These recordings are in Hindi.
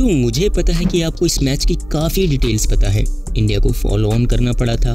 तो मुझे पता है कि आपको इस मैच की काफ़ी डिटेल्स पता है। इंडिया को फॉलो ऑन करना पड़ा था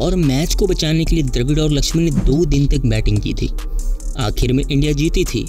और मैच को बचाने के लिए द्रविड़ और लक्ष्मण ने दो दिन तक बैटिंग की थी। आखिर में इंडिया जीती थी।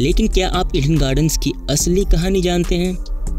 लेकिन क्या आप इडन गार्डन्स की असली कहानी जानते हैं?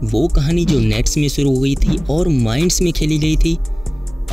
वो कहानी जो नेट्स में शुरू हुई थी और माइंड्स में खेली गई थी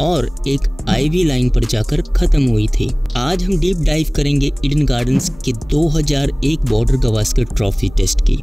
और एक आईवी लाइन पर जाकर खत्म हुई थी। आज हम डीप डाइव करेंगे इडन गार्डन्स के 2001 बॉर्डर गवास्कर ट्रॉफी टेस्ट की।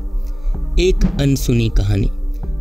एक अनसुनी कहानी।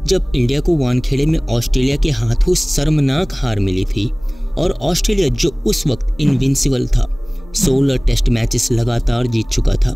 जब इंडिया को वानखेड़े में ऑस्ट्रेलिया के हाथों शर्मनाक हार मिली थी, और ऑस्ट्रेलिया जो उस वक्त इनविंसिबल था 16 टेस्ट मैचेस लगातार जीत चुका था,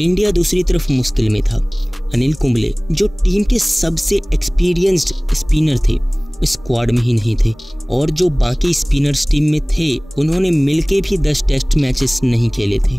इंडिया दूसरी तरफ़ मुश्किल में था। अनिल कुंबले, जो टीम के सबसे एक्सपीरियंस्ड स्पिनर थे स्क्वाड में ही नहीं थे, और जो बाकी स्पिनर्स टीम में थे, उन्होंने मिलके भी 10 टेस्ट मैचेस नहीं खेले थे।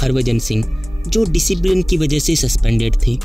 हरभजन सिंह, जो डिसिप्लिन की वजह से सस्पेंडेड थे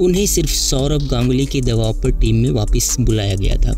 उन्हें सिर्फ़ सौरभ गांगुली के दबाव पर टीम में वापस बुलाया गया था।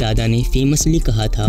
दादा ने फेमसली कहा था,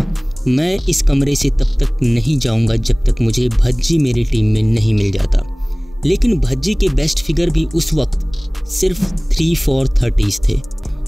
मैं इस कमरे से तब तक नहीं जाऊँगा जब तक मुझे भज्जी मेरी टीम में नहीं मिल जाता। लेकिन भज्जी के बेस्ट फिगर भी उस वक्त सिर्फ़ थ्री फोर थर्टीज थे।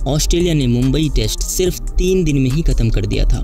ऑस्ट्रेलिया ने मुंबई टेस्ट सिर्फ़ तीन दिन में ही ख़त्म कर दिया था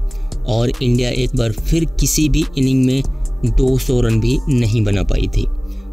और इंडिया एक बार फिर किसी भी इनिंग में 200 रन भी नहीं बना पाई थी।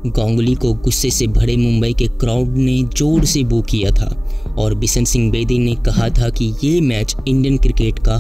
गांगुली को गुस्से से भरे मुंबई के क्राउड ने ज़ोर से बू किया था और बिशन सिंह बेदी ने कहा था कि ये मैच इंडियन क्रिकेट का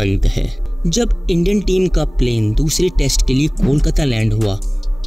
अंत है। जब इंडियन टीम का प्लेन दूसरे टेस्ट के लिए कोलकाता लैंड हुआ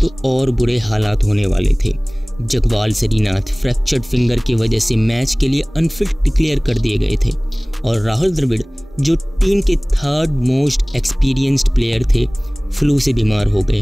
तो और बुरे हालात होने वाले थे। जगवाल सरीनाथ फ्रैक्चर्ड फिंगर की वजह से मैच के लिए अनफिट डिक्लेयर कर दिए गए थे और राहुल द्रविड़, जो टीम के थर्ड मोस्ट एक्सपीरियंस्ड प्लेयर थे फ्लू से बीमार हो गए।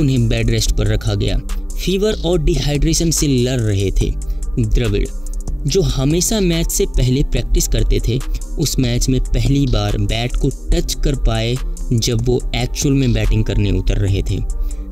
उन्हें बेड रेस्ट पर रखा गया। फीवर और डिहाइड्रेशन से लड़ रहे थे। द्रविड़, जो हमेशा मैच से पहले प्रैक्टिस करते थे, उस मैच में पहली बार बैट को टच कर पाए जब वो एक्चुअल में बैटिंग करने उतर रहे थे।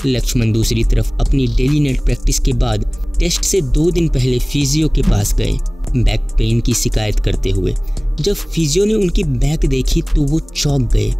लक्ष्मण दूसरी तरफ़ अपनी डेली नेट प्रैक्टिस के बाद टेस्ट से दो दिन पहले फिजियो के पास गए बैक पेन की शिकायत करते हुए। जब फिजियो ने उनकी बैक देखी तो वो चौंक गए।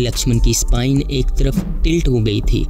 लक्ष्मण की स्पाइन एक तरफ़ टिल्ट हो गई थी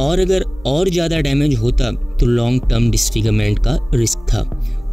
और अगर और ज़्यादा डैमेज होता तो लॉन्ग टर्म डिसफिगरमेंट का रिस्क था।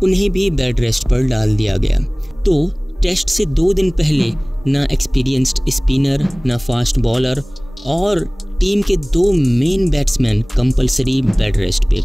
उन्हें भी बेड रेस्ट पर डाल दिया गया। तो टेस्ट से दो दिन पहले, ना एक्सपीरियंस्ड स्पिनर ना फास्ट बॉलर और टीम के दो main batsman compulsory bed rest पे।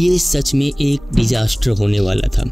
ये सच में एक डिजास्टर होने वाला था।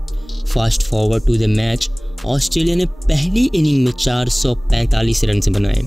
Fast forward to the match Australia ने पहली इनिंग में 445 रन से बनाए।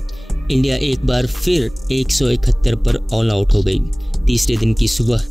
इंडिया एक बार फिर 171 पर ऑल आउट हो गई। तीसरे दिन की सुबह,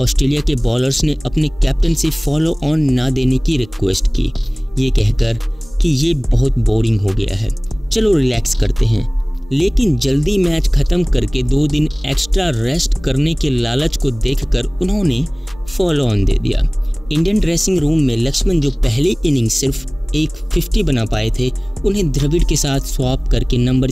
ऑस्ट्रेलिया के बॉलर्स ने अपने कैप्टन से फॉलो ऑन ना देने की रिक्वेस्ट की। ये कहकर कि ये बहुत बोरिंग हो गया है। चलो रिलैक्स करते हैं। लेकिन जल्दी मैच खत्म करके दो दिन एक्स्ट्रा रेस्ट करने के लालच को देखकर उन्होंने फॉलो ऑन दे दिया। इंडियन ड्रेसिंग रूम में लक्ष्मण जो पहले इनिंग सिर्फ़ एक 50 बना पाए थे, उन्हें द्रविड़ के साथ स्वाप करके नंबर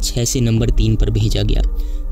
छः से नंबर तीन पर भेजा गया।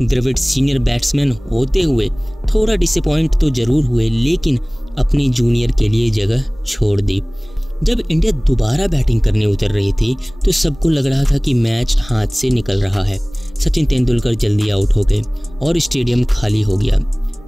द्रविड़ सीनियर बैट्समैन होते हुए थोड़ा डिसअपॉइंट तो ज़रूर हुए, लेकिन अपने जूनियर के लिए जगह छोड़ दी। जब इंडिया दोबारा बैटिंग करने उतर रही थी तो सबको लग रहा था कि मैच हाथ से निकल रहा है। सचिन तेंदुलकर जल्दी आउट हो गए और स्टेडियम खाली हो गया।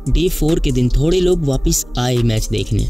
डे फोर के दिन थोड़े लोग वापस आए मैच देखने।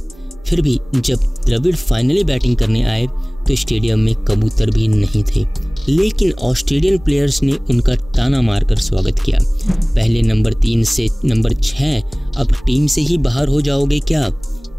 फिर भी जब द्रविड़ फाइनली बैटिंग करने आए तो स्टेडियम में कबूतर भी नहीं थे। लेकिन ऑस्ट्रेलियन प्लेयर्स ने उनका ताना मारकर स्वागत किया। पहले नंबर तीन से नंबर छः अब टीम से ही बाहर हो जाओगे क्या?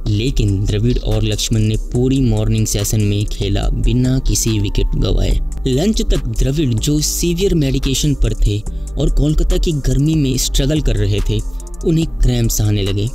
लेकिन द्रविड़ और लक्ष्मण ने पूरी मॉर्निंग सेशन में खेला बिना किसी विकेट गवाए। लंच तक द्रविड़ जो सीवियर मेडिकेशन पर थे और कोलकाता की गर्मी में स्ट्रगल कर रहे थे, उन्हें क्रैम्प्स आने लगे।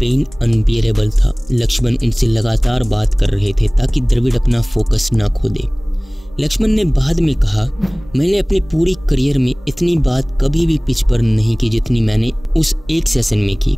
पेन अनबियरेबल था। लक्ष्मण उनसे लगातार बात कर रहे थे ताकि द्रविड़ अपना फोकस ना खो दे लक्ष्मण ने बाद में कहा, मैंने अपने पूरी करियर में इतनी बात कभी भी पिच पर नहीं की जितनी मैंने उस एक सेशन में की।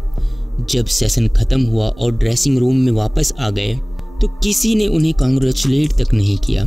जब सेशन खत्म हुआ और ड्रेसिंग रूम में वापस आ गए तो किसी ने उन्हें कॉन्ग्रेचुलेट तक नहीं किया।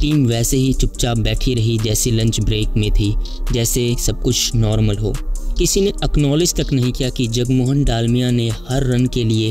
टीम वैसे ही चुपचाप बैठी रही जैसे लंच ब्रेक में थी, जैसे सब कुछ नॉर्मल हो। किसी ने अक्नॉलेज तक नहीं किया कि जगमोहन डालमिया ने हर रन के लिए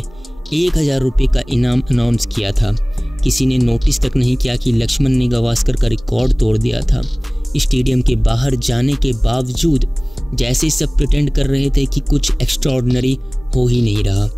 एक हज़ार रुपये का इनाम अनाउंस किया था। किसी ने नोटिस तक नहीं किया कि लक्ष्मण ने गवास्कर का रिकॉर्ड तोड़ दिया था। स्टेडियम के बाहर जाने के बावजूद जैसे सब प्रिटेंड कर रहे थे कि कुछ एक्स्ट्रॉर्डनरी हो ही नहीं रहा।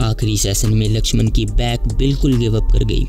आखिरी सेशन में लक्ष्मण की बैक बिल्कुल गिव अप कर गई।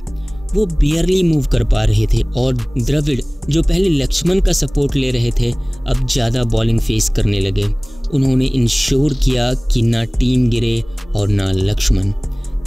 वो बियरली मूव कर पा रहे थे और द्रविड़, जो पहले लक्ष्मण का सपोर्ट ले रहे थे, अब ज़्यादा बॉलिंग फेस करने लगे। उन्होंने इंश्योर किया कि ना टीम गिरे और ना लक्ष्मण।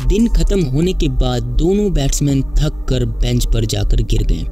दिन खत्म होने के बाद दोनों बैट्समैन थक कर बेंच पर जाकर गिर गए।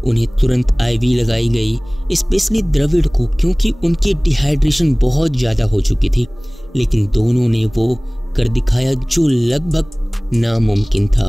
उन्हें तुरंत आईवी लगाई गई। स्पेशली द्रविड़ को, क्योंकि उनकी डिहाइड्रेशन बहुत ज़्यादा हो चुकी थी। लेकिन दोनों ने वो कर दिखाया जो लगभग नामुमकिन था।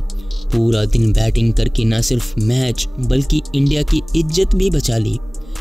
पूरा दिन बैटिंग करके ना सिर्फ़ मैच, बल्कि इंडिया की इज़्ज़त भी बचा ली।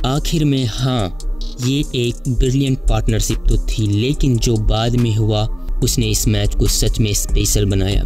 आखिर में हाँ ये एक ब्रिलियंट पार्टनरशिप तो थी, लेकिन जो बाद में हुआ, उसने इस मैच को सच में स्पेशल बनाया।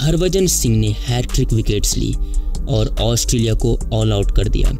हरभजन सिंह ने हैट्रिक विकेट्स ली और ऑस्ट्रेलिया को ऑल आउट कर दिया।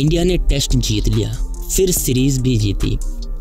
इंडिया ने टेस्ट जीत लिया, फिर सीरीज़ भी जीती।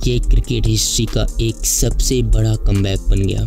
ये क्रिकेट हिस्ट्री का एक सबसे बड़ा कमबैक बन गया।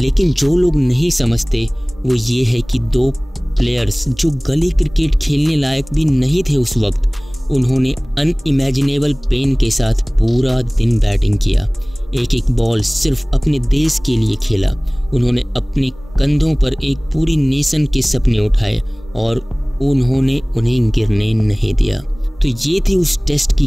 लेकिन जो लोग नहीं समझते, वो ये है कि दो प्लेयर्स जो गली क्रिकेट खेलने लायक भी नहीं थे उस वक्त, उन्होंने अनइमेजिनेबल पेन के साथ पूरा दिन बैटिंग किया। एक एक बॉल सिर्फ़ अपने देश के लिए खेला। उन्होंने अपने कंधों पर एक पूरी नेशन के सपने उठाए और उन्होंने उन्हें गिरने नहीं दिया। तो ये थी उस टेस्ट की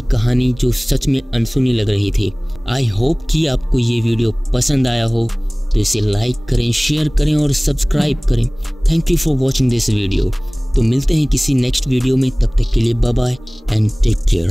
कहानी जो सच में अनसुनी लग रही थी। आई होप कि आपको ये वीडियो पसंद आया हो। तो इसे लाइक करें शेयर करें और सब्सक्राइब करें। Thank you for watching this video तो मिलते हैं किसी नेक्स्ट वीडियो में। तब तक के लिए bye bye and take care